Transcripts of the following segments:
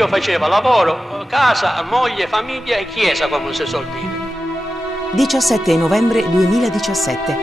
io facevo lavoro, casa, moglie, famiglia e chiesa, come si suol dire. 17 novembre 2017.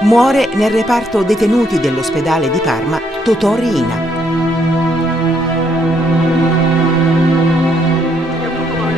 Muore nel reparto detenuti dell'ospedale di Parma Totò Riina.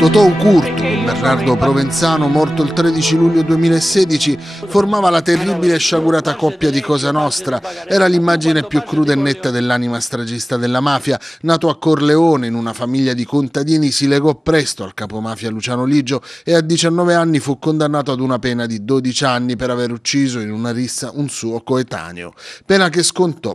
Totò Ucurtu, Bernardo Provenzano, morto il 13 luglio 2016, formava la terribile e sciagurata coppia di Cosa Nostra. Era l'immagine più cruda e netta dell'anima stragista della mafia. Nato a Corleone in una famiglia di contadini, si legò presto al capomafia Luciano Ligio e a 19 anni fu condannato ad una pena di 12 anni per aver ucciso in una rissa un suo coetaneo. Pena che scontò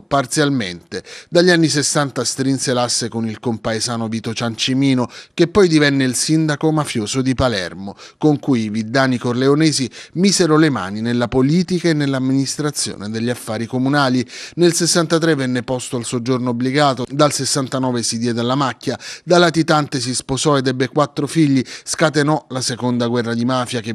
parzialmente. Dagli anni 60 strinse l'asse con il compaesano Vito Ciancimino, che poi divenne il sindaco sindaco mafioso di Palermo, con cui i viddani corleonesi misero le mani nella politica e nell'amministrazione degli affari comunali. Nel 63 venne posto al soggiorno obbligato, dal 69 si diede alla macchia, da latitante si sposò ed ebbe quattro figli, scatenò la seconda guerra di mafia che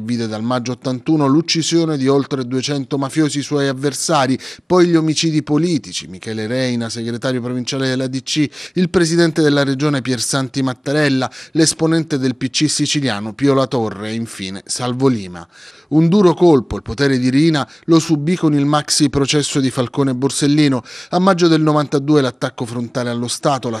vide dal maggio 81 l'uccisione di oltre 200 mafiosi suoi avversari, poi gli omicidi politici, Michele Reina, segretario provinciale della DC, il presidente della regione Piersanti Mattarella, l'esponente del PC siciliano Pio La Torre e infine Salvo Lima. Un duro colpo, il potere di Rina, lo subì con il maxi processo di Falcone Borsellino. A maggio del 92 l'attacco frontale allo Stato, la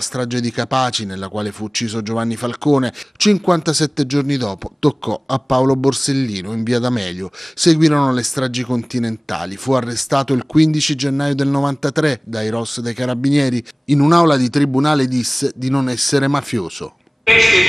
strage di Capaci nella quale fu ucciso Giovanni Falcone. 57 giorni dopo toccò a Paolo Borsellino in via D'Amelio. Seguirono le stragi continentali. Fu arrestato il 15 gennaio del 93 dai Ross dei Carabinieri. In un'aula di tribunale disse di non essere mafioso. Questi